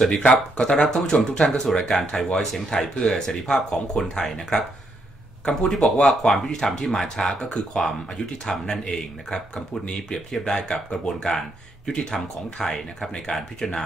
สวัสดีครับ ขอต้อนรับท่านผู้ชมทุกท่านเข้าสู่รายการไทยวอยเสียงไทยเพื่อเสรีภาพของคนไทยนะครับคำพูดที่บอกว่าความยุติธรรมที่มาช้าก็คือความอายุติธรรมนั่นเองนะครับคำพูดนี้เปรียบเทียบได้กับกระบวนการยุติธรรมของไทยนะครับในการพิจารณา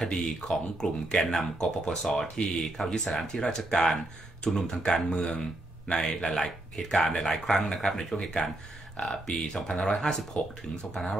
คดีของกลุ่มแกนนำกปปส ที่เข้ายึดสถานที่ราชการชุมนุมทางการเมืองในหลาย ๆ เหตุการณ์หลาย ๆ ครั้งนะครับในช่วงเหตุการณ์ปี 2556 ถึง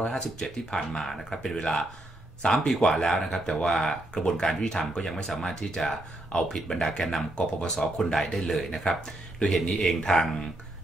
2557 ที่ผ่านมานะครับเป็นเวลา 3 ปีกว่าแล้วนะครับ แต่ว่ากระบวนการยุติธรรมก็ยังไม่สามารถที่จะเอาผิดบรรดาแกนนำกปปสคนใดได้เลยนะครับโดยเหตุนนี้เองทาง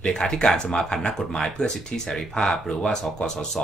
เลขาธิการสมาพันธ์นักกฎหมายเพื่อสิทธิเสรีภาพ หรือว่าสกสส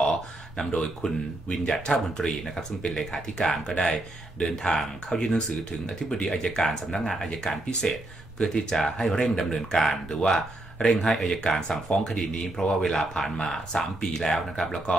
นำโดยคุณวินยัตชาติมนตรีนะครับซึ่งเป็นเลขาธิการก็ได้เดินทางเข้ายื่นหนังสือถึงอธิบดีอายการสำนักงานอายการพิเศษ เพื่อที่จะให้เร่งดำเนินการ หรือว่าเร่งให้อายการสั่งฟ้องคดีนี้ เพราะว่าเวลาผ่านมา 3 ปีแล้วนะครับแล้วก็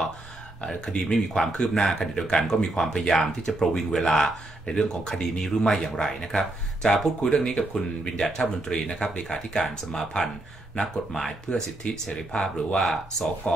คดีไม่มีความคืบหน้าขณะเดียวกันก็มีความพยายามที่จะประวิงเวลาในเรื่องของคดีนี้หรือไม่อย่างไรนะครับจะพูดคุยเรื่องนี้กับคุณวิญญาชาติมนตรีนะครับเลขาธิการสมาพันธ์ นักกฎหมายเพื่อสิทธิเสรีภาพ หรือว่าสก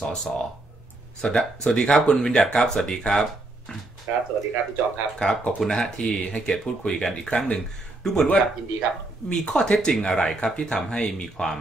สสสสวัสดีครับ คุณวิญญาครับ สวัสดีครับ ครับ สวัสดีครับพี่จอมครับครับขอบคุณนะฮะที่ให้เกียรติพูดคุยกันอีกครั้งหนึ่งดูเหมือนว่ายินดีครับ มีข้อเท็จจริงอะไรครับที่ทำให้มีความ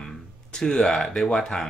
เชื่อได้ว่าทาง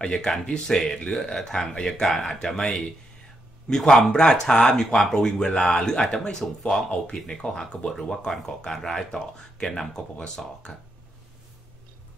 อายการพิเศษ หรือทางอายการอาจจะไม่มีความราช้ามีความประวิงเวลา หรืออาจจะไม่ส่งฟ้องเอาผิดในข้อหากบฏหรือว่าการก่อการร้ายต่อแกนนำกปปสครับ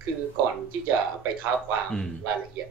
คือก่อนที่จะไปเท้าความรายละเอียด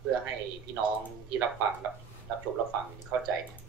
เพื่อให้พี่น้องที่รับฟังรับรับชมรับฟังเข้าใจเนี่ย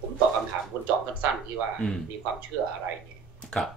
ผมตอบคาถามคุณจอมสั้นๆที่ว่ามีความเชื่ออะไรเนี่ย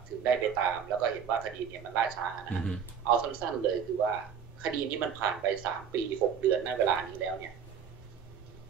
ถึงได้ไปตามแล้วก็เห็นว่าคดีเนี่ยมันล่าช้านะเอาสั้นๆเลยคือว่า คดีนี้มันผ่านไปสามปีหกเดือนในเวลานี้แล้วเนี่ย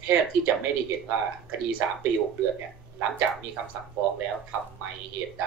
แทบที่จะไม่ได้เห็นว่าคดีสามปีหกเดือนเนี่ย หลังจากมีคำสั่งฟ้องแล้วทำไมเหตุใด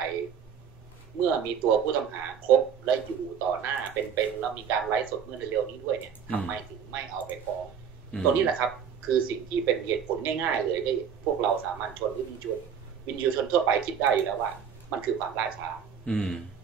เมื่อมีตัวผู้ต้องหาครบและอยู่ต่อหน้าเป็นๆแล้วมีการไลฟ์สดเมื่อเร็วนี้ด้วยเนี่ยทำไมถึงไม่เอาไปฟ้องตัวนี้แหละครับ คือสิ่งที่เป็นเหตุผลง่ายๆ เลยที่พวกเราสามัญชนหรือวินชนวินยูชนทั่วไปคิดได้อยู่แล้วว่า มันคือความล่าช้า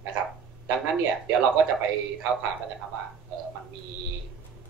นะครับ ดังนั้นเนี่ยเดี๋ยวเราก็จะไปเท้าความกันนะครับว่าเออมันมี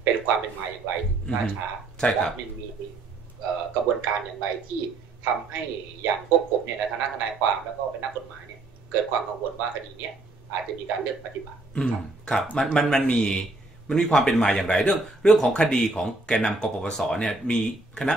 เป็นความเป็นมาอย่างไรถึงล่าช้าและมันมีกระบวนการอย่างไรที่ทำให้อย่างพวกผมเนี่ยในฐานะทนายความแล้วก็เป็นนักกฎหมายเนี่ยเกิดความกังวลว่าคดีเนี้ยอาจจะมีการเลือกปฏิบัติครับมันมันมันมีมันมีความเป็นมาอย่างไร เรื่องเรื่องของคดีของแกนนากปปสเนี่ยมีคณะ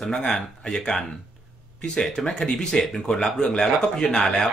สำนักงานอายการพิเศษใช่ไหมคดีพิเศษเป็นคนรับเรื่องแล้ว แล้วก็พิจารณาแล้ว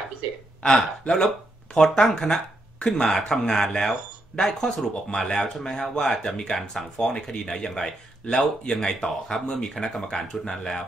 อ่าแล้วแล้ว พอตั้งคณะขึ้นมาทำงานแล้ว ได้ข้อสรุปออกมาแล้วใช่ไหมฮะว่าจะมีการสั่งฟ้องในคดีไหนอย่างไร แล้วยังไงต่อครับ เมื่อมีคณะกรรมการชุดนั้นแล้ว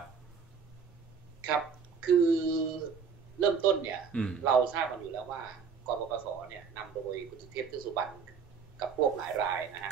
ครับคือเริ่มต้นเนี่ย เราทราบกันอยู่แล้วว่ากรปปสเนี่ยนำโดยคุณสุเทพเทือกสุบรรณกับพวกหลายรายนะฮะ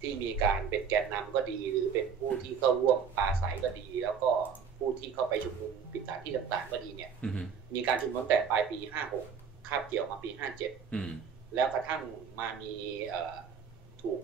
ที่มีการเป็นแกนนำก็ดี หรือเป็นผู้ที่เข้าร่วมปราศัยก็ดี แล้วก็ผู้ที่เข้าไปชุมนุมปิดสถานที่ต่างๆ ก็ดีเนี่ย มีการชุมนุมตั้งแต่ปลายปีห้าหก คาบเกี่ยวมาปีห้าเจ็ดแล้วกระทั่งมามีถูก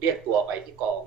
เรียกตัวไปที่กอง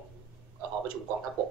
หอประชุมกองทัพบก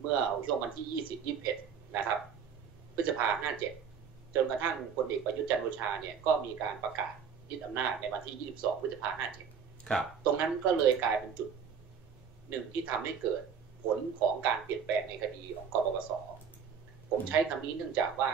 เมื่อช่วงวันที่20 21นะครับ พฤษภา57จนกระทั่งพลเอกประยุทธ์จันโอชาเนี่ยก็มีการประกาศยึดอำนาจในวันที่ 22 พฤษภา57ครับตรงนั้นก็เลยกลายเป็นจุดหนึ่งที่ทำให้เกิดผลของการเปลี่ยนแปลงในคดีของกบปส ผมใช้คำนี้เนื่องจากว่า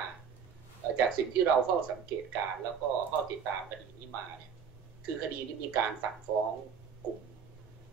จากสิ่งที่เราเฝ้าสังเกตการแล้วก็เฝ้าติดตามคดีนี้มาเนี่ยคือคดีที่มีการสั่งฟ้อง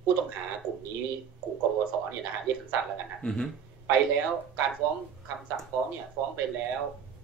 ผู้ต้องหากลุ่มนี้กลุ่มกบสเนี่ยนะฮะเรียกสั้นๆแล้วกันนะไปแล้วการฟ้องคำสั่งฟ้องเนี่ย ฟ้องไปแล้ว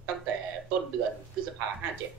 ตั้งแต่ต้นเดือนพฤษภาห้าเจ็ด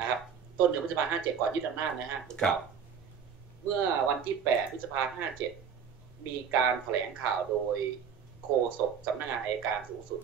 นะครับต้นเดือนพฤษภาห้าเจ็ดก่อนยึดอำนาจนะฮะครับเมื่อวันที่แปดพฤษภาห้าเจ็ดมีการแถลงข่าวโดยโฆษกสำนักงานอายการสูงสุด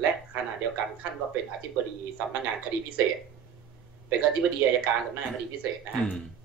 และขณะเดียวกันท่านก็เป็นอธิบดีสำนักงานคดีพิเศษ เป็นอธิบดีอายการสำนักงานคดีพิเศษนะฮะ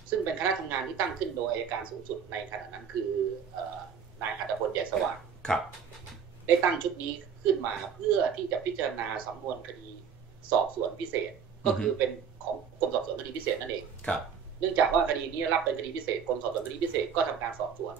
ซึ่งเป็นคณะทำงานที่ตั้งขึ้นโดยอายการสูงสุดในขณะนั้นคือนายอัตพลใหญ่สว่างครับ ได้ตั้งชุดนี้ขึ้นมาเพื่อที่จะพิจารณาสำนวนคดีสอบสวนพิเศษ ก็คือเป็นของกรมสอบสวนคดีพิเศษนั่นเองครับ เนื่องจากว่าคดีนี้รับเป็นคดีพิเศษกรมสอบสวนคดีพิเศษก็ทำการสอบสวน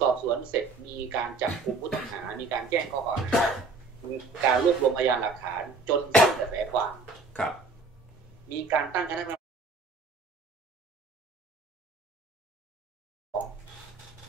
สอบสวนเสร็จมีการจับกลุ่มผู้ต้องหา มีการแจ้งข้อกล่าวหามี การรวบรวมพยานหลักฐานจนสิ้นกระแสความครับ มีการตั้งคณะกรรม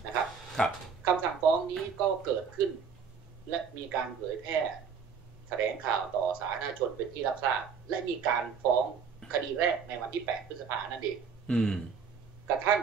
นะครับ ครับคำสั่งฟ้องนี้ก็เกิดขึ้น และมีการเผยแพร่สถลงข่าวต่อสาธารณชนเป็นที่รับทราบ และมีการฟ้องคดีแรกในวันที่ 8 พฤษภานั่นเองกระทั่ง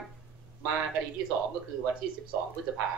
มาคดีที่สองก็คือวันที่ 12 พฤษภา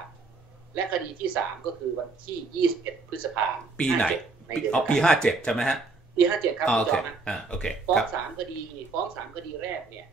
และคดีที่สามก็คือวันที่ 21 พฤษภาปีไหนในเดือนปีห้าเจ็ดใช่ไหมฮะ ปีห้าเจ็ดครับคุณจอมนะอ่าโอเคฟ้องสามคดี ฟ้องสามคดีแรกเนี่ย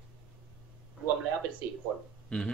รวมแล้วเป็นสี่คน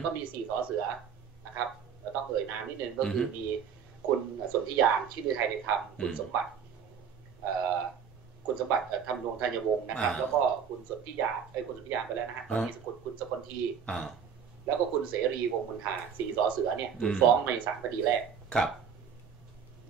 ก็มีสี่สอเสือนะครับเราต้องเอ่ยนามนิดนึงก็คือมีคุณสนธิยานชื่อไทยในธรรม คุณสมบัติคุณสมบัติทำนงธัญวงศ์นะครับ แล้วก็คุณสนธิยาไอ้คุณสนธิยาไปแล้วนะฮะตอนนี้สกุลคุณสกลที แล้วก็คุณเสรีวงมุนทาสี่สอเสือเนี่ยถูกฟ้องในสามคดีแรกครับ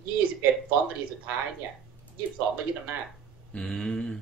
ยี่สิบเอ็ดฟ้องคดีสุดท้ายเนี่ยยี่สิบสองก็ยึดอำนาจ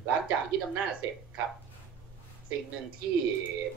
หลังจากยึดอำนาจเสร็จครับ สิ่งหนึ่งที่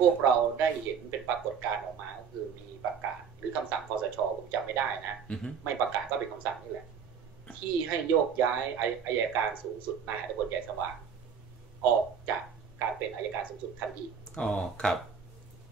พวกเราได้เห็นเป็นปรากฏการณ์ออกมาก็คือมีประกาศ หรือคำสั่งคอสชผมจำไม่ได้นะ ไม่ประกาศก็เป็นคำสั่งนี่แหละ ที่ให้โยกย้ายอายการสูงสุดนายอัตพลใหญ่สว่างออกจากการเป็นอายการสูงสุดทันทีอ๋อครับ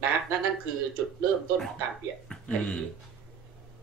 นะนั่นนั่นคือจุดเริ่มต้นของการเปลี่ยนคดี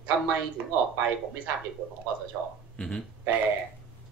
ทำไมถึงออกไปผมไม่ทราบเหตุผลของคอสชแต่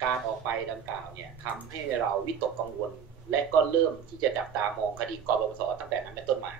การออกไปดังกล่าวเนี่ยทำให้เราวิตกกังวล และก็เริ่มที่จะจับตามองคดีกรบสตั้งแต่นั้นเป็นต้นมา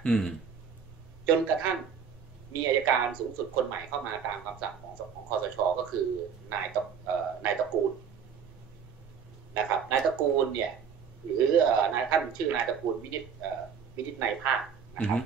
จนกระทั่งมีอายการสูงสุดคนใหม่เข้ามาตามคำสั่งของของคอสช ก็คือนายตนายตระกูลนะครับ นายตระกูลเนี่ย หรือนายท่านชื่อนายตระกูลวินิจวินิจนายภาค รับ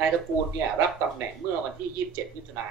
นายตระกูลเนี่ยรับตำแหน่งเมื่อวันที่ 27 มิถุนา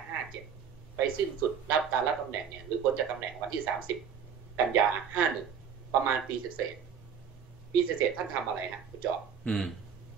57 ไปสิ้นสุดรับการรับตำแหน่งเนี่ยหรือพ้นจากตำแหน่งวันที่ 30 กันยา 51 ประมาณปีเศษปีเศษท่านทำอะไรฮะคุณจอ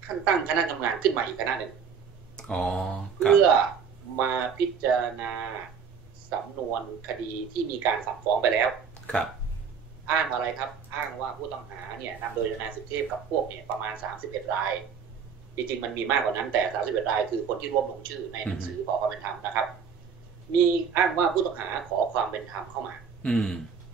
ท่านตั้งคณะทำงานขึ้นมาอีกคณะหนึ่งเพื่อมาพิจารณาสำนวนคดีที่มีการสั่งฟ้องไปแล้วครับ อ้างอะไรครับ อ้างว่าผู้ต้องหาเนี่ยนำโดยนายสุเทพกับพวกเนี่ยประมาณ31ราย จริงๆ มันมีมากกว่านั้นแต่ 31 รายคือคนที่ร่วมลงชื่อในหนังสือขอความเป็นธรรมนะครับ มีอ้างว่าผู้ต้องหาขอความเป็นธรรมเข้ามา อื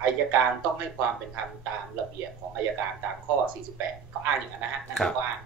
อายการต้องให้ความเป็นธรรมตามระเบียบของอายการตามข้อ 48 ก็อ้างอย่างนั้นนะฮะนั่นก็อ้าง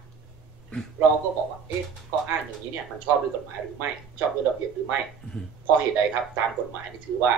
เราก็บอกว่า เอ๊ะ ก็อ้างอย่างนี้เนี่ย มันชอบด้วยกฎหมายหรือไม่ ชอบด้วยระเบียบหรือไม่เพราะเหตุใดครับ ตามกฎหมายนี่ถือว่า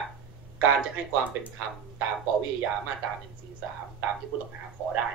การจะให้ความเป็นธรรมตามปวิทยามาตรา143 ตามที่ผู้ต้องหาขอได้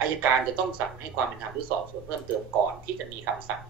อายการจะต้องสั่งให้ความเป็นธรรมหรือสอบสวนเพิ่มเติมก่อนที่จะมีคำสั่ง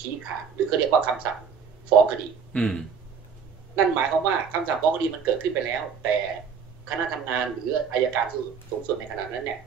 ชี้ขาดหรือเขาเรียกว่าคำสั่งฟ้องคดี อืนั่นหมายความว่าคำสั่งฟ้องคดีมันเกิดขึ้นไปแล้ว แต่คณะทำงานหรืออายการสูงสุดในขณะนั้นเนี่ย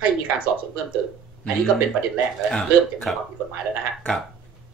ให้มีการสอบสวนเพิ่มเติม อันนี้ก็เป็นประเด็นแรกแล้วเริ่มจะมีความผิดกฎหมายแล้วนะฮะ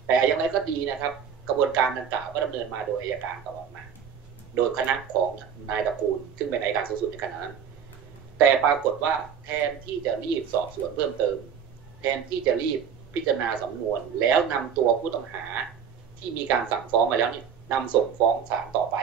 แต่อย่างไรก็ดีนะครับ กระบวนการดังกล่าวก็ดำเนินมาโดยอายการตลอดมา โดยคณะของนายตระกูล ซึ่งเป็นอายการสูงสุดในขณะนั้น แต่ปรากฏว่าแทนที่จะรีบสอบสวนเพิ่มเติม แทนที่จะรีบพิจารณาสำนวน แล้วนำตัวผู้ต้องหาที่มีการสั่งฟ้องมาแล้วเนี่ยนำส่งฟ้องศาลต่อไป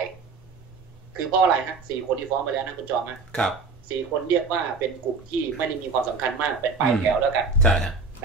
คือเพราะอะไรฮะสี่คนที่ฟ้องมาแล้วนะคุณจอมครับสี่คนเรียกว่าเป็นกลุ่มที่ไม่ได้มีความสำคัญมากเป็นปลายแถวแล้วกันใช่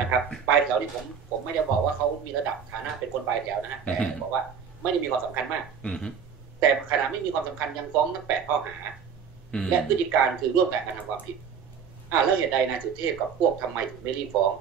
นะครับปลายแถวที่ผมผมไม่ได้บอกว่าเขามีระดับฐานะเป็นคนปลายแถวนะฮะแต่บอกว่าไม่ได้มีความสำคัญมากแต่ขณะไม่มีความสำคัญยังฟ้องทั้งแปดข้อหา และพฤติการคือร่วมกันการทำความผิด อ่าแล้วเหตุใดนายสุเทพกับพวกทำไมถึงไม่รีบฟ้อง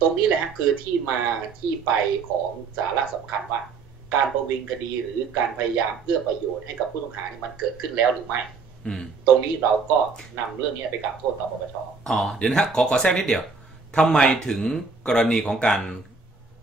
ตรงนี้แหละฮะคือที่มาที่ไปของสาระสำคัญว่า การประวิงคดีหรือการพยายามเพื่อประโยชน์ให้กับผู้ต้องหานี่มันเกิดขึ้นแล้วหรือไม่ตรงนี้เราก็นำเรื่องนี้ไปกล่าวโทษต่อปปชอ๋อเดี๋ยวนะขอขอแทรกนิดเดียวทำไมถึงกรณีของการ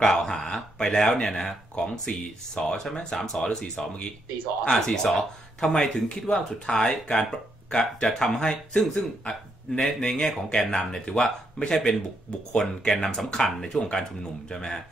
กล่าวหาไปแล้วเนี่ยนะของสี่สอใช่ไหมสามสอหรือสี่สอเมื่อกี้สี่สออ่าสี่สอทำไมถึงคิดว่าสุดท้ายการ จะทำให้ซึ่งซึ่งในในแง่ของแกนนำเนี่ยถือว่าไม่ใช่เป็นบุคบุคคลแกนนำสำคัญในช่วงการชุมนุมใช่ไหมฮะ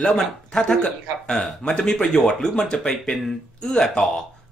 แล้วมันถ้าถ้าเกิดเออมันจะมีประโยชน์หรือมันจะไปเป็นเอื้อต่อ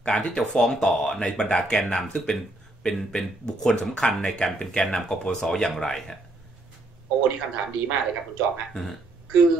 การที่จะฟ้องต่อในบรรดาแกนนำซึ่งเป็นเป็นเป็นบุคคลสำคัญในการเป็นแกนนำกปปสอย่างไรฮะโอ้นี่คำถามดีมากเลยครับคุณจอมฮะคือ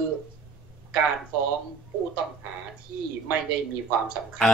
การฟ้องผู้ต้องหาที่ไม่ได้มีความสำคัญ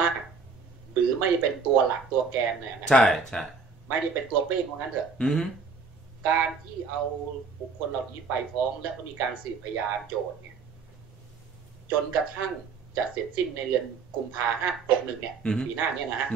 มาก หรือไม่เป็นตัวหลักตัวแกนเนี่ยใช่ใช่ไม่ได้เป็นตัวเป้งว่างั้นเถอะการที่เอาบุคคลเหล่านี้ไปฟ้องและก็มีการสืบพยานโจทย์เนี่ย จนกระทั่งจะเสร็จสิ้นในเดือนกุมภาห้าหกหนึ่งเนี่ยปีหน้าเนี่ยนะฮะ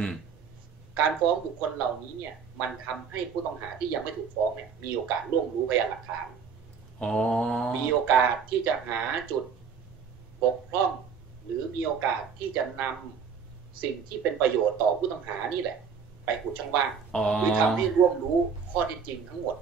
การฟ้องบุคคลเหล่านี้เนี่ย มันทำให้ผู้ต้องหาที่ยังไม่ถูกฟ้องเนี่ย มีโอกาสร่วมรู้พยานหลักฐานมีโอกาสที่จะหาจุดบกพร่อง หรือมีโอกาสที่จะนำ สิ่งที่เป็นประโยชน์ต่อผู้ต้องหานี่แหละ ไปอุดช่องว่างหรือทำให้ร่วมรู้ข้อเท็จจริงทั้งหมด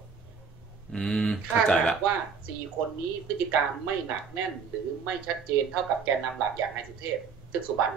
ถ้าหากว่าสี่คนนี้พฤติการไม่หนักแน่น หรือไม่ชัดเจนเท่ากับแกนนำหลักอย่างนายสุเทพทึกสุบรรณ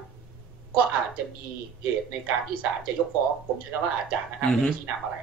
ก็อาจจะมีเหตุในการที่ศาลจะยกฟ้อง ผมใช้คำว่าอาจจะนะครับไม่ชี้นำอะไร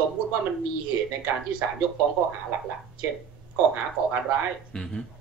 สมมุติว่ามันมีเหตุในการที่ศาลยกฟ้องข้อหาหลักๆ เช่น ข้อหาก่อการร้าย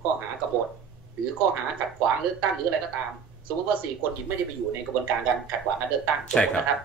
ข้อหากบฏ หรือข้อหาขัดขวางเลือกตั้งหรืออะไรก็ตาม สมมติว่าสี่คนนี้ไม่ได้ไปอยู่ในกระบวนการการขัดขวางการเลือกตั้งใช่ครับ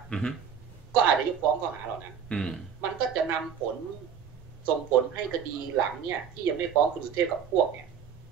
ก็อาจจะยกฟ้องข้อหาเหล่านั้นมันก็จะนำผลส่งผลให้คดีหลังเนี่ย ที่ยังไม่ฟ้องคุณสุเทพกับพวกเนี่ย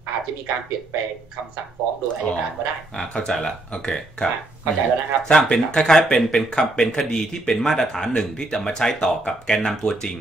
อาจจะมีการเปลี่ยนแปลงคำสั่งฟ้องโดยอายการก็ได้ อ่า เข้าใจละโอเคครับเข้าใจแล้วนะครับ สร้างเป็นคล้ายๆ เป็นเป็นคำเป็นคดีที่เป็นมาตรฐานหนึ่งที่จะมาใช้ต่อกับแกนนำตัวจริง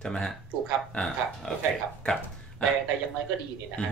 ใช่ไหมฮะถูกครับอ่าครับใช่ครับครับแต่แต่ยังไงก็ดีเนี่ยนะฮะ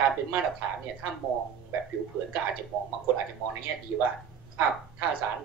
การเป็นมาตรฐานเนี่ยถ้ามองแบบผิวเผินก็อาจจะมองบางคนอาจจะมองในแง่ดีว่าถ้าศาล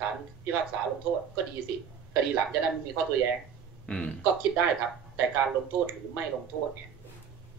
ศาลพิพากษาลงโทษก็ดีสิคดีหลังจะได้ไม่มีข้อตัวแย้งก็คิดได้ครับ แต่การลงโทษหรือไม่ลงโทษเนี่ย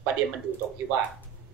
ประเด็นมันอยู่ตรงที่ว่า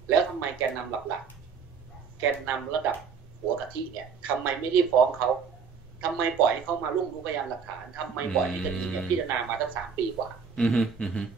แล้วทำไมแกนนำหลักๆ แกนนำระดับหัวกะทิเนี่ยทำไมไม่ได้ฟ้องเขาทำไมปล่อยให้เขามาลุ่งรู้พยานหลักฐานทำไมปล่อยให้คดีเนี่ยพิจารณามาตั้งสามปีกว่า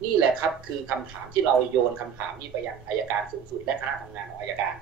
นี่แหละครับคือคำถามที่เราโยนคำถามนี้ไปยังอายการสูงสุดและคณะทำงานของอายการ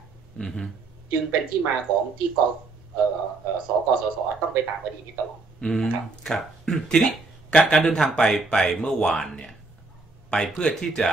จึงเป็นที่มาของที่กสกสสต้องไปตามคดีนี้ตลอดนะครับครับ ทีนี้การการเดินทางไปไปเมื่อวานเนี่ย ไปเพื่อที่จะ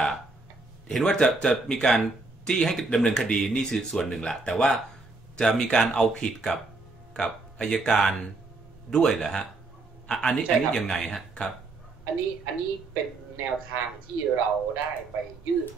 เห็นว่าจะจะมีการจี้ให้ดำเนินคดีนี่คือส่วนหนึ่งแหละแต่ว่าจะมีการเอาผิดกับกับอายการด้วยเหรอฮะอันนี้อันนี้ยังไงฮะครับ อันนี้อันนี้เป็นแนวทางที่เราได้ไปยื่น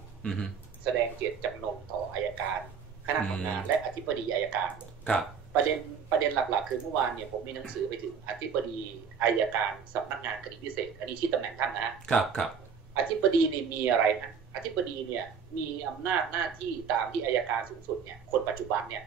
แสดงเจตจำนงต่ออายการคณะทำงานและอธิบดีอายการครับประเด็นประเด็นหลักๆ คือเมื่อวานเนี่ยผมมีหนังสือไปถึงอธิบดีอายการสำนักงานคดีพิเศษ อันนี้ชื่อตำแหน่งท่านนะครับครับอธิบดีนี่มีอะไรนะอธิบดีเนี่ยมีอำนาจหน้าที่ตามที่อายการสูงสุดเนี่ย คนปัจจุบันเนี่ย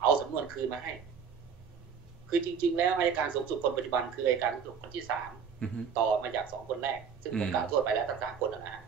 เอาสำนวนคืนมาให้ คือจริง ๆ แล้วอายการสูงสุดคนปัจจุบันคืออายการสูงสุดคนที่สาม ต่อมาจากสองคนแรก ซึ่งผมกล่าวโทษไปแล้วทั้งสามคนนะฮะ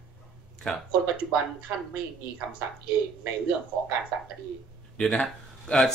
คนปัจจุบันท่านไม่มีคำสั่งเองในเรื่องของการสั่งคดี เดี๋ยวนะฮะ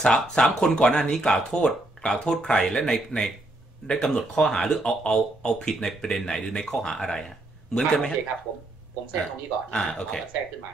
สามสามคนก่อนหน้านี้กล่าวโทษ กล่าวโทษใครและในในได้กำหนดข้อหาหรือเอาเอาเอาผิดในประเด็นไหนหรือในข้อหาอะไรฮะเหมือนกันไหมครับผมผมแทรกตรงนี้ก่อนเอาแทรกขึ้นมา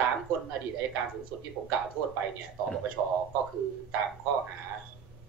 สามคนอดีตอายการสูงสุดที่ผมกล่าวโทษไปเนี่ยต่อปปชก็คือตามข้อหา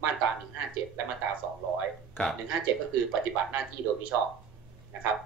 มาตราหนึ่งห้าเจ็ดและมาตราสองร้อยหนึ่งห้าเจ็ดก็คือปฏิบัติหน้าที่โดยไม่ชอบนะครับ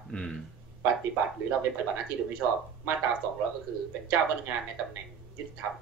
ปฏิบัติหรือเราเป็นปฏิบัติหน้าที่โดยไม่ชอบ มาตราสองร้อยก็คือเป็นเจ้าพนักงานในตำแหน่งยุติธรรม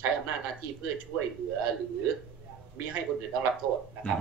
ใช้อำนาจหน้าที่เพื่อช่วยเหลือหรือมิให้คนอื่นต้องรับโทษนะครับ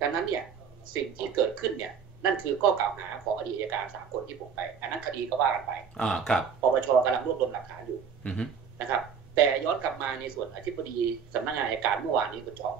ดังนั้นเนี่ยสิ่งที่เกิดขึ้นเนี่ยนั่นคือข้อกล่าวหาของอดีตอัยการสามคนที่ผมไป อันนั้นคดีก็ว่ากันไป อ่า ครับ ปปชกำลังรวบรวมหลักฐานอยู่นะครับ แต่ย้อนกลับมาในส่วนอธิบดีสำนักงานอัยการเมื่อวานนี้คุณจอม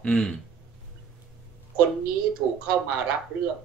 คนนี้ถูกเข้ามารับเรื่อง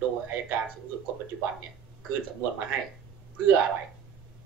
โดยอายการสูงสุดคนปัจจุบันเนี่ย คืนสำนวนมาให้ เพื่ออะไร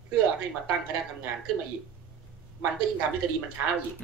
เพื่อให้มาตั้งคณะทำงานขึ้นมาอีก มันก็ยิ่งทำให้คดีมันช้าอีก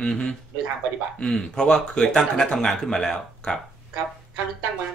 โดยทางปฏิบัติ อืเพราะว่าเคยตั้งคณะทำงานขึ้นมาแล้วครับ ครับทางตั้งมา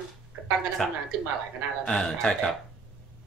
ตั้งคณะทำงานขึ้นมาหลายคณะแล้วใช่ครับ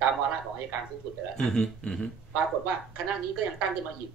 ตามวาระของอายการสูงสุดแต่ละปรากฏว่าคณะนี้ก็ยังตั้งขึ้นมาอีก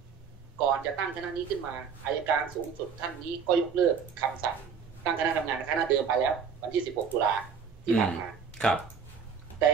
ก่อนจะตั้งคณะนี้ขึ้นมาอายการสูงสุดท่านนี้ก็ยกเลิกคำสั่ง ตั้งคณะทำงานคณะเดิมไปแล้ว วันที่ 16 ตุลาที่ผ่านมาครับ แต่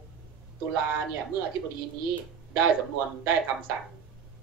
16 ตุลาเนี่ย เมื่ออธิบดีนี้ได้สำนวนได้คำสั่ง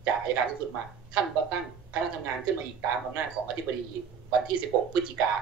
จากอายการสูงสุดมา ท่านก็ตั้งคณะทำงานขึ้นมาอีกตามอำนาจของอธิบดีวันที่ 16 พฤศจิกา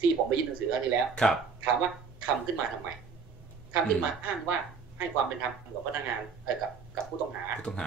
ที่ผมไปยื่นหนังสือครั้งที่แล้ว ครับ ถามว่าทำขึ้นมาทำไมทำขึ้นมาอ้างว่า ให้ความเป็นธรรมกับพนักงานเอกับกับผู้ต้องหา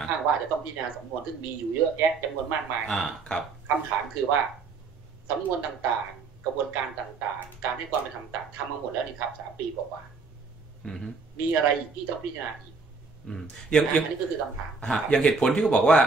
อ้างว่าจะต้องพิจารณาสำนวนซึ่งมีอยู่เยอะแยะจำนวนมากมายอ่าครับคำถามคือว่าสำนวนต่างๆ กระบวนการต่างๆ การให้ความเป็นธรรมต่างทำมาหมดแล้วนี่ครับสามปีกว่ามีอะไรอีกที่ต้องพิจารณาอีกอย่างอย่างอันนี้ก็คือคำถามอย่างเหตุผลที่เขาบอกว่า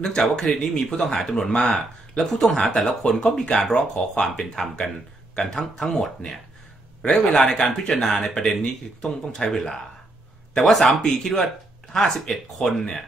เนื่องจากว่าคดีนี้มีผู้ต้องหาจำนวนมาก แล้วผู้ต้องหาแต่ละคนก็มีการร้องขอความเป็นธรรมกันกันทั้งทั้งหมดเนี่ยระยะเวลาในการพิจารณาในประเด็นนี้ต้องต้องใช้เวลา แต่ว่าสามปีคิดว่าห้าสิบเอ็ดคนเนี่ย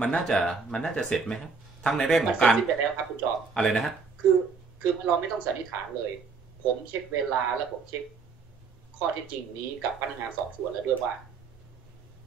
มันน่าจะมันน่าจะเสร็จไหมครับทั้งในเรื่องของการไปแล้วครับคุณจอมอะไรนะฮะคือคือเราไม่ต้องสันนิษฐานเลย ผมเช็คเวลาแล้วผมเช็คข้อเท็จจริงนี้กับพนักงานสอบสวนแล้วด้วยว่า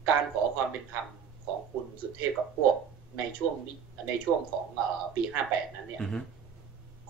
การขอความเป็นธรรมของคุณสุเทพกับพวกในช่วงในช่วงของปีห้าแปดนั้นเนี่ย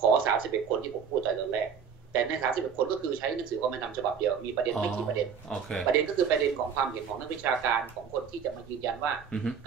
ขอสามสิบเอ็ดคนที่ผมพูดตอนแรก แต่ในสามสิบคนก็คือใช้หนังสือความเป็นธรรมฉบับเดียว มีประเด็นไม่กี่ประเด็น okay. ประเด็นก็คือประเด็นของความเห็นของนักวิชาการของคนที่จะมายืนยันว่า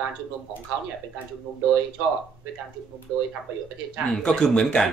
การชุมนุมของเขาเนี่ยเป็นการชุมนุมโดยชอบเป็นการชุมนุมโดยทำประโยชน์ประเทศชาติก็คือเหมือนกัน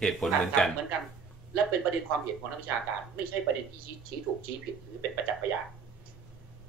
เหตุผลเหมือนกันเหมือนกัน และเป็นประเด็นความเห็นของนักวิชาการ ไม่ใช่ประเด็นที่ชี้ถูกชี้ผิดหรือเป็นประจักษ์พยาน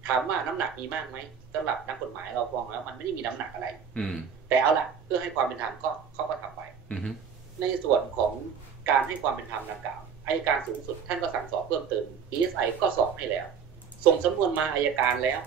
ถามว่าน้ำหนักมีมากไหมสำหรับนักกฎหมายเราฟองแล้วมันไม่ได้มีน้ำหนักอะไร อืแต่เอาละเพื่อให้ความเป็นธรรมก็เขาก็ทำไปในส่วนของการให้ความเป็นธรรมดังกล่าว อายการสูงสุดท่านก็สั่งสอบเพิ่มเติม PSI ก็สอบให้แล้ว ส่งสำนวนมาอายการแล้ว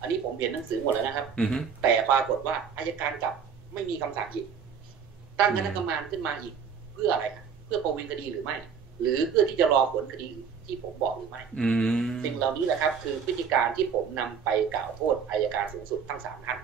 อันนี้ผมเห็นหนังสือหมดแล้วนะครับแต่ปรากฏว่าอายการกลับไม่มีคำสั่งอีกตั้งคณะกรรมการขึ้นมาอีก เพื่ออะไรครับเพื่อประวินคดีหรือไม่ หรือเพื่อที่จะรอผลคดีที่ผมบอกหรือไม่สิ่งเหล่านี้แหละครับ คือพฤติการที่ผมนำไปกล่าวโทษอายการสูงสุดทั้งสามท่าน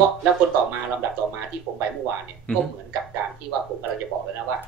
ก็แล้วคนต่อมาลำดับต่อมาที่ผมไปเมื่อวานเนี่ยก็เหมือนกับการที่ว่าผมกำลังจะบอกแล้วนะว่า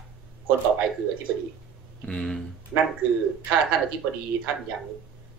คนต่อไปคืออธิบดีนั่นคือถ้าท่านอธิบดีท่านยัง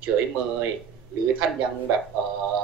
เฉยเมย หรือท่านยังแบบเออ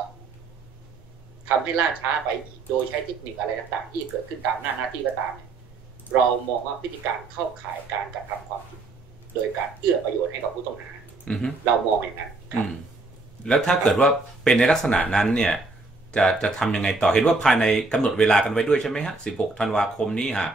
ทำให้ล่าช้าไปอีกโดยใช้เทคนิคอะไรต่างๆที่เกิดขึ้นตามหน้าหน้าที่ก็ตามเนี่ยเรามองว่าพฤติการเข้าข่ายการกระทำความผิดโดยการเอื้อประโยชน์ให้กับผู้ต้องหาเรามองอย่างนั้นแล้วถ้าเกิดว่าเป็นในลักษณะนั้นเนี่ย จะจะทำยังไงต่อเห็นว่าภายในกำหนดเวลากันไว้ด้วยใช่ไหมฮะสิบหกธันวาคมนี้หาก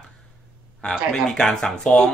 หากไม่มีการสั่งฟ้อง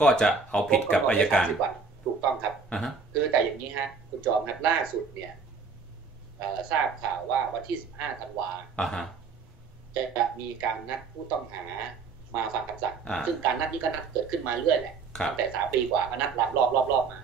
ก็จะเอาผิดกับอายการถูกต้องครับคือแต่อย่างนี้ฮะคุณจอมครับล่าสุดเนี่ยทราบข่าวว่าวันที่สิบห้าธันวาจะมีการนัดผู้ต้องหามาฟังคำสั่งซึ่งการนัดนี้ก็นัดเกิดขึ้นมาเรื่อยแหละตั้งแต่สามปีกว่าก็นัดรอบรอบรอบรอบมา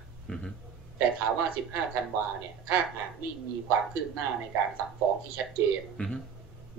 แต่ถามว่าสิบห้าธันวาเนี่ย ถ้าหากไม่มีความคืบหน้าในการสั่งฟ้องที่ชัดเจน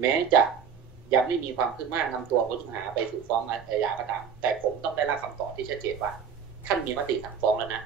แม้จะ ยังไม่มีความคืบหน้านำตัวผู้ต้องหาไปสู่ฟ้องอาญาก็ตาม แต่ผมต้องได้รับคำตอบที่ชัดเจนว่า ท่านมีมติสั่งฟ้องแล้วนะ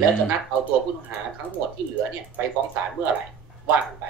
แล้วจะนัดเอาตัวผู้ต้องหาทั้งหมดที่เหลือเนี่ยไปฟ้องศาลเมื่อไหร่ว่ากันไป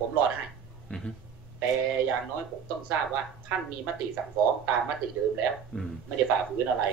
ผมรอได้แต่อย่างน้อยผมต้องทราบว่า ท่านมีมติสั่งฟ้องตามมติเดิมแล้วไม่ได้ฝ่าฝืนอะไร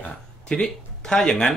ทีนี้ถ้าอย่างนั้น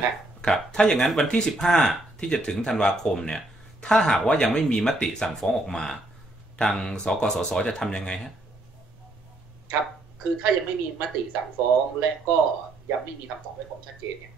ครับ ถ้าอย่างนั้นวันที่สิบห้าที่จะถึงธันวาคมเนี่ย ถ้าหากว่ายังไม่มีมติสั่งฟ้องออกมา ทางสกสศจะทํำยังไงฮะ ครับ คือถ้ายังไม่มีมติสั่งฟ้องและก็ยังไม่มีคำตอบไว้ผมชัดเจนเนี่ย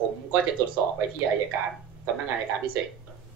ผมก็จะตรวจสอบไปที่อายการสำนักงานอายการพิเศษ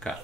ครับ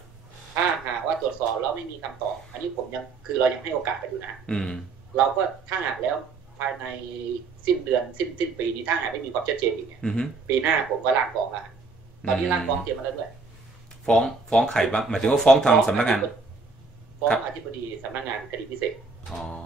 ถ้าหากว่าตรวจสอบแล้วไม่มีคำตอบ อันนี้ผมยังคือเรายังให้โอกาสกันอยู่นะอืเราก็ถ้าหากแล้วภายในสิ้นเดือนสิ้นสิ้นปีนี้ถ้าหากไม่มีความชัดเจนอีกเนี่ยปีหน้าผมก็ร่างฟ้องละตอนนี้ร่างฟ้องเตรียมมาแล้วด้วยฟ้องฟ้องไข่บ้างหมายถึงว่าฟ้องทางสำนักงาน ฟ้องอธิบดีสำนักงานคดีพิเศษ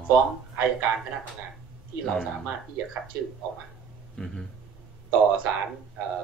ฟ้องอายการคณะทำงาน ที่เราสามารถที่จะคัดชื่อออกมาต่อศาล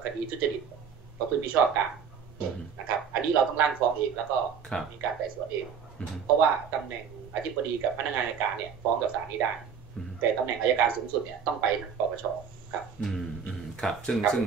คดีทุจริตประพฤติมิชอบกลางนะครับ อันนี้เราต้องร่างฟ้องเองแล้วก็มีการไต่สวนเอง เพราะว่าตำแหน่งอธิบดีกับพนักงานอายการเนี่ย ฟ้องกับศาลนี้ได้ แต่ตำแหน่งอายการสูงสุดเนี่ยต้องไปทางปปชครับ อืมอืมครับ ซึ่งซึ่ง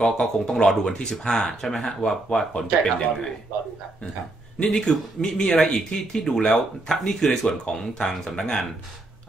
ก็ก็คงต้องรอดูวันที่สิบห้าใช่ไหมฮะว่าว่าผลจะเป็นยังไงรอดูครับ นี่นี่คือมีมีอะไรอีกที่ที่ดูแล้วนี่คือในส่วนของทางสำนักงาน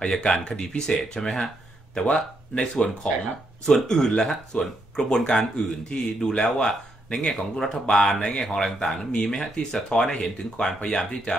อายการคดีพิเศษใช่ไหมฮะ แต่ว่าในส่วนของส่วนอื่นแล้วฮะส่วนกระบวนการอื่นที่ดูแล้วว่าในแง่ของรัฐบาลในแง่ของอะไรต่างๆนั้นมีไหมฮะที่สะท้อนให้เห็นถึงความพยายามที่จะ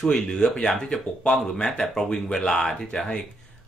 ช่วยเหลือพยายามที่จะปกป้องหรือแม้แต่ประวิงเวลาที่จะให้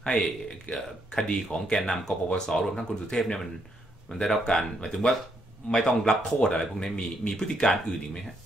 ให้คดีของแกนนำกปปสรวมทั้งคุณสุเทพเนี่ยมันมันได้รับการหมายถึงว่าไม่ต้องรับโทษอะไรพวกนี้มีมีพฤติการอื่นอีกไหมฮะ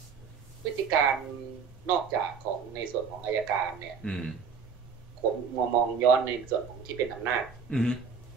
พฤติการนอกจากของในส่วนของอายการเนี่ยผมมองมองย้อนในส่วนของที่เป็นอำนาจ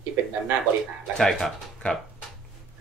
ที่เป็นอำนาจบริหารใช่ครับครับ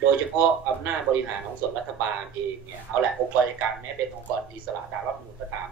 โดยเฉพาะอำนาจบริหารของส่วนรัฐบาลเองเนี่ยเอาแหละองค์กรอายการแม้เป็นองค์กรอิสระตามรัฐมนูลก็ตาม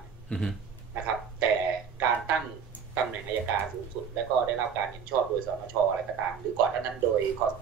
นะครับ แต่การตั้งตำแหน่งอายการสูงสุด และก็ได้รับการเห็นชอบโดยสนชอะไรก็ตาม หรือก่อนนั้นโดยคอส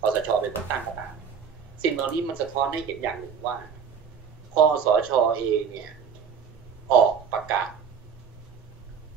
คอสชเป็นคนตั้งก็ตาม สิ่งเหล่านี้มันสะท้อนให้เห็นอย่างหนึ่งว่าคอ สชเองเนี่ย ออกประกาศ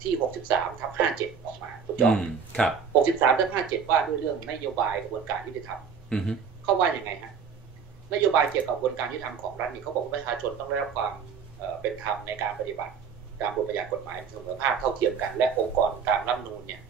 ที่ 63ทับ57 ออกมาคุณจอมครับ 63ทับ57 ว่าด้วยเรื่องนโยบายกระบวนการยุติธรรมเขาว่าอย่างไงฮะ นโยบายเกี่ยวกับกระบวนการยุติธรรมของรัฐนี่เขาบอกว่าประชาชนต้องได้รับความเป็นธรรมในการปฏิบัติ ตามบทบัญญัติกฎหมายเสมอภาคเท่าเทียมกัน และองค์กรตามรัฐนูนเนี่ย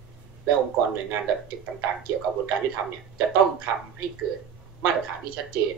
และองค์กรหน่วยงานต่างๆ เกี่ยวกับกระบวนการยุติธรรมเนี่ยจะต้องทำให้เกิดมาตรฐานที่ชัดเจน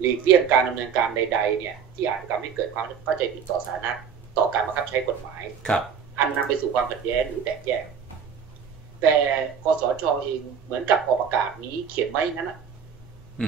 หลีกเลี่ยงการดำเนินการใดๆเนี่ยที่อาจจะทำให้เกิดความเข้าใจผิดต่อสาธารณะต่อการบังคับใช้กฎหมายครับ อันนำไปสู่ความขัดแย้งหรือแตกแยก แต่กสชเองเหมือนกับออกประกาศนี้เขียนไว้งั้น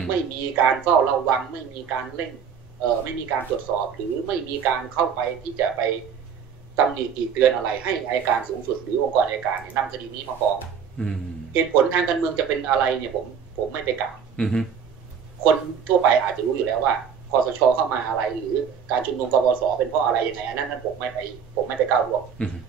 ไม่มีการเฝ้าระวัง ไม่มีการเร่งเอ่อไม่มีการตรวจสอบ หรือไม่มีการเข้าไปที่จะไปตำหนิตีเตือนอะไรให้อายการสูงสุด หรือองค์กรอายการเนี่ยนำคดีนี้มาฟ้องเหตุผลทางการเมืองจะเป็นอะไรเนี่ยผม ผมไม่ไปกล่าว คนทั่วไปอาจจะรู้อยู่แล้วว่าคอสชเข้ามาอะไร หรือการชุมนุมกบสเป็นเพราะอะไรยังไงอันนั้นนั้นผมไม่ไปผมไม่ไปก้าวร่วง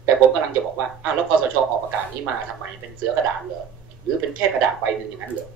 แต่ผมกำลังจะบอกว่าอ้าวแล้วคอสชออกประกาศนี้มาทำไมเป็นเสือกระดาษเลยหรือเป็นแค่กระดาษใบหนึ่งอย่างนั้นเลย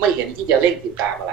ไม่เห็นที่จะเร่งติดตามอะไร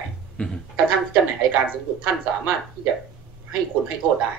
ถ้าท่านที่ตำแหน่งอายการสูงสุดท่านสามารถที่จะให้คุณให้โทษได้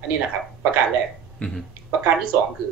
อันนี้นะครับ ประการแรกประการที่สองคือ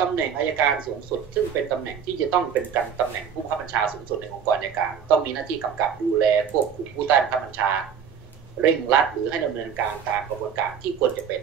ตำแหน่งอายการสูงสุด ซึ่งเป็นตำแหน่งที่จะต้องเป็นการตำแหน่งผู้บังคับบัญชาสูงสุดในองค์กรอายการ ต้องมีหน้าที่กำกับดูแลควบคุมผู้ใต้บังคับบัญชา เร่งรัดหรือให้ดำเนินการตามกระบวนการที่ควรจะเป็น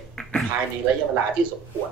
ภายในระยะเวลาที่สมควร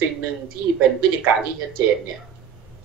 สิ่งหนึ่งที่เป็นพฤติการที่ชัดเจนเนี่ย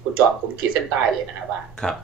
คุณจอมผมขีดเส้นใต้เลยนะครับว่าครับ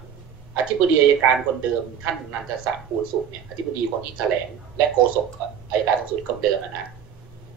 อธิบดีอายการคนเดิมท่านนันทศักดิ์ภูลสุขเนี่ยอธิบดีคนที่แถลง และโฆษกอายการสูงสุดคนเดิมนะ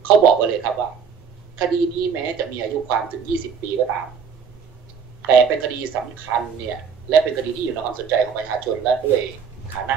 เขาบอกมาเลยครับว่า คดีนี้แม้จะมีอายุความถึง 20 ปีก็ตาม แต่เป็นคดีสำคัญเนี่ย และเป็นคดีที่อยู่ในความสนใจของประชาชนและด้วยฐานะ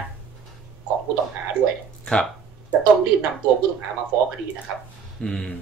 ของผู้ต้องหาด้วยครับ จะต้องรีบนำตัวผู้ต้องหามาฟ้องคดีนะครับ อืม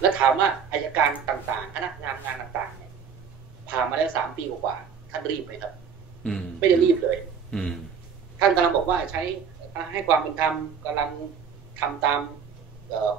และถามว่าอายการต่างๆ คณะงานงานต่างๆ เนี่ยผ่านมาแล้วสามปีกว่าท่านรีบไหมครับ อืม ไม่ได้รีบเลย อืม ท่านกำลังบอกว่าใช้ให้ความเป็นธรรมกำลังทำตาม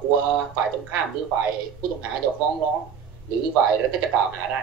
กลัวฝ่ายตรงข้ามหรือฝ่ายผู้ต้องหาจะฟ้องร้อง หรือฝ่ายแล้วก็จะกล่าวหาได้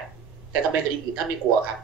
แต่ทำไมคดีอื่นท่านไม่กลัวครับ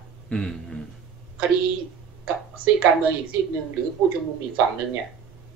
คดีกับซีกการเมืองอีกซีกหนึ่งหรือผู้ชุมนุมอีกฝั่งหนึ่งเนี่ย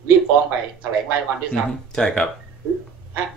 รีบฟ้องไปแถลงรายวันด้วยซ้ำใช่ครับ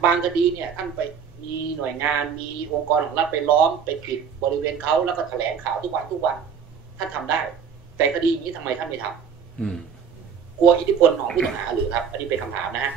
บางคดีเนี่ยท่านไปมีหน่วยงานมีองค์กรของรัฐไปล้อมไปปิดบริเวณเขาแล้วก็แถลงข่าวทุกวันทุกวัน ท่านทำได้ แต่คดีนี้ทำไมท่านไม่ทำ กลัวอิทธิพลของผู้ต้องหาหรือครับ อันนี้เป็นคำถามนะฮะ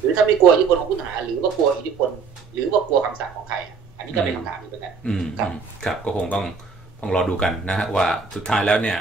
หรือถ้าไม่กลัวอิทธิพลของผู้ต้องหา หรือว่ากลัวอิทธิพล หรือว่ากลัวคำสั่งของใคร อันนี้ก็เป็นคำถามอีกเหมือนกันครับครับก็คงต้องต้องรอดูกันนะฮะว่าสุดท้ายแล้วเนี่ย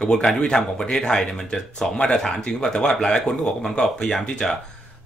กระบวนการยุติธรรมของประเทศไทยเนี่ยมันจะสองมาตรฐานจริงหรือเปล่าแต่ว่าหลายหลายคนก็บอกว่ามันก็พยายามที่จะ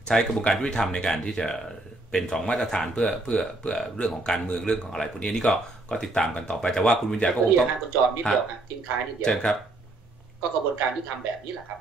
ใช้กระบวนการยุติธรรมในการที่จะเป็นสองมาตรฐานเพื่อเพื่อเพื่อเรื่องของการเมืองเรื่องของอะไรพวกนี้นี่ก็ก็ติดตามกันต่อไปแต่ว่าคุณวิญญาก็คงต้องคุณจอมนิดเดียวทิ้งท้ายนิดเดียวเชิญครับ ก็กระบวนการที่ทำแบบนี้แหละครับ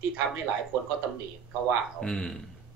ที่ทำให้หลายคนเขาตำหนิเขาว่าเขา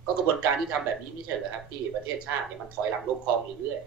ก็กระบวนการที่ทำแบบนี้ไม่ใช่เหรอครับ ที่ประเทศชาติเนี่ยมันถอยหลังลงคลองอยู่เรื่อย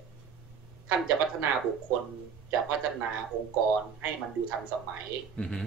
ท่านจะพัฒนาบุคคลจะพัฒนาองค์กรให้มันดูทันสมัย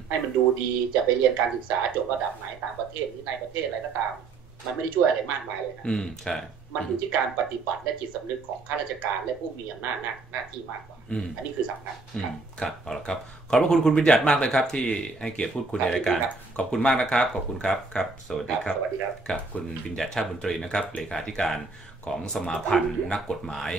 ให้มันดูดีจะไปเรียนการศึกษาจบระดับไหนต่างประเทศหรือในประเทศอะไรก็ตาม มันไม่ได้ช่วยอะไรมากมายเลยนะอืมใช่มันอยู่ที่การปฏิบัติและจิตสำนึกของข้าราชการและผู้มีอำนาจหน้าหน้าที่มากกว่า อันนี้คือสำคัญครับครับเอาละครับ ขอบพระคุณคุณวิญญาตมากเลยครับ ที่ให้เกียรติพูดคุยในรายการ ขอบคุณมากนะครับ ขอบคุณครับครับ สวัสดีครับสวัสดีครับครับคุณวิญญาตชาติบุญตรีนะครับเลขาธิการของสมาพันธ์นักกฎหมาย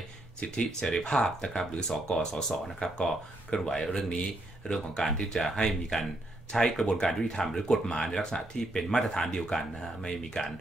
สิทธิเสรีภาพนะครับ หรือสกสสนะครับ ก็เคลื่อนไหวเรื่องนี้เรื่องของการที่จะให้มีการ ใช้กระบวนการยุติธรรมหรือกฎหมายในลักษณะที่เป็นมาตรฐานเดียวกันนะฮะไม่มีการ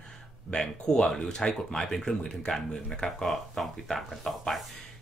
แบ่งขั้วหรือใช้กฎหมายเป็นเครื่องมือทางการเมืองนะครับ ก็ต้องติดตามกันต่อไป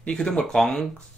นี่คือทั้งหมดของ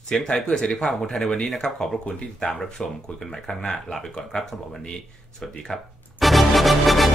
เสียงไทยเพื่อเสรีภาพของคนไทยในวันนี้นะครับ ขอบพระคุณที่ติดตามรับชมคุยกันใหม่ครั้งหน้าลาไปก่อนครับสำหรับวันนี้ สวัสดีครับ